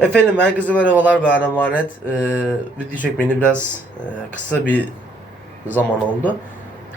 Efendim herkese merhabalar ben Emanet. Ee, video çekmeni biraz e, kısa bir zaman oldu.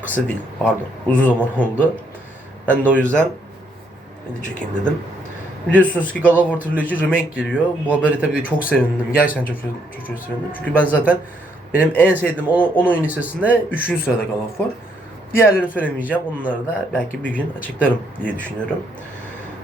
Kısa değil pardon uzun zaman oldu. Ben de o yüzden video çekeyim dedim. Biliyorsunuz ki God of War Trilogy Remake geliyor. Bu haberi tabii ki çok sevindim. Gerçekten çok çok, çok sevindim. Çünkü ben zaten benim en sevdiğim 10 oyun listesinde 3. sırada God of War. Diğerlerini söylemeyeceğim. Onları da belki bir gün açıklarım diye düşünüyorum.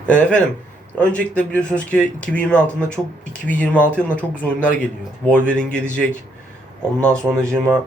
Ee, efendim Öncelikle biliyorsunuz ki 2026'da çok 2026 yılında çok güzel oyunlar geliyor. Wolverine gelecek. Ondan sonracığıma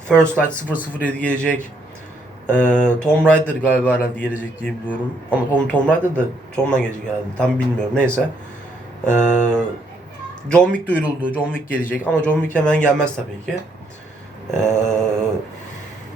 First Light 007 gelecek. Ee, Tomb Raider galiba herhalde gelecek diye biliyorum. Ama Tom, Tomb Raider da sonuna gelecek herhalde. Tam bilmiyorum. Neyse. Ee, John Wick duyuruldu. John Wick gelecek. Ama John Wick hemen gelmez tabii ki. Ee,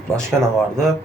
başka ne vardı?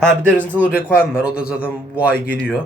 Ha bir de Resident Evil Requiem var. O da zaten bu ay geliyor.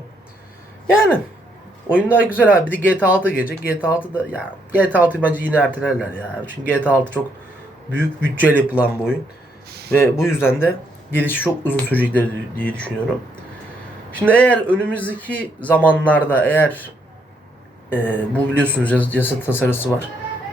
Yani oyunlar güzel abi. Bir de GTA 6 gelecek. GTA 6 da ya GTA 6'yı bence yine ertelerler ya. Çünkü GTA 6 çok büyük bütçeyle yapılan bir oyun. Ve bu yüzden de gelişi çok uzun sürecekler diye düşünüyorum. Şimdi eğer önümüzdeki zamanlarda eğer e, bu biliyorsunuz yas- yasa tasarısı var.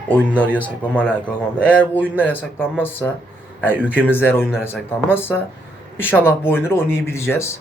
Oyunları yasaklama alakalı falan. Eğer bu oyunlar yasaklanmazsa yani ülkemizde eğer oyunlar yasaklanmazsa inşallah bu oyunları oynayabileceğiz.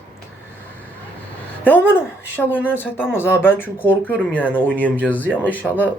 Ya umarım inşallah oyunlar yasaklanmaz abi. Ben çünkü korkuyorum yani oynayamayacağız diye ama inşallah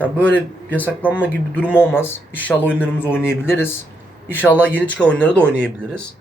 ya böyle yasaklanma gibi bir durum olmaz. İnşallah oyunlarımızı oynayabiliriz. İnşallah yeni çıkan oyunları da oynayabiliriz.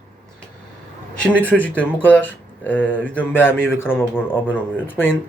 Şimdilik söyleyeceklerim bu kadar. Ee, videomu beğenmeyi ve kanalıma abone, abone olmayı unutmayın.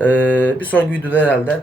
Ee, bir sonraki videoda herhalde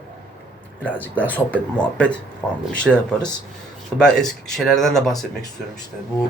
birazcık daha sohbet, muhabbet falan bir şeyler yaparız. Ben eski şeylerden de bahsetmek istiyorum işte. Bu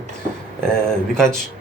e, birkaç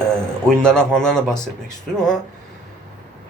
e, oyunlardan falandan da bahsetmek istiyorum ama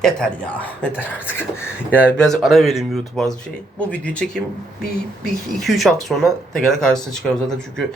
yeter ya. Yeter artık. yani biraz ara vereyim YouTube bazı bir şey. Bu videoyu çekeyim. Bir, bir iki, üç hafta sonra tekrar karşısına çıkarım zaten çünkü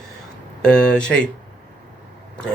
e, şey e,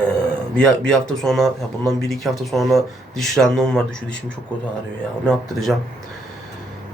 bir, bir hafta sonra ya bundan bir iki hafta sonra diş randevum var. Şu dişim çok kötü ağrıyor ya. Ne yaptıracağım?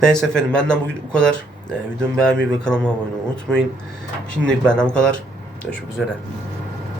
Neyse efendim benden bugün bu kadar. E, videomu beğenmeyi ve kanalıma abone olmayı unutmayın. Şimdilik benden bu kadar. Görüşmek üzere.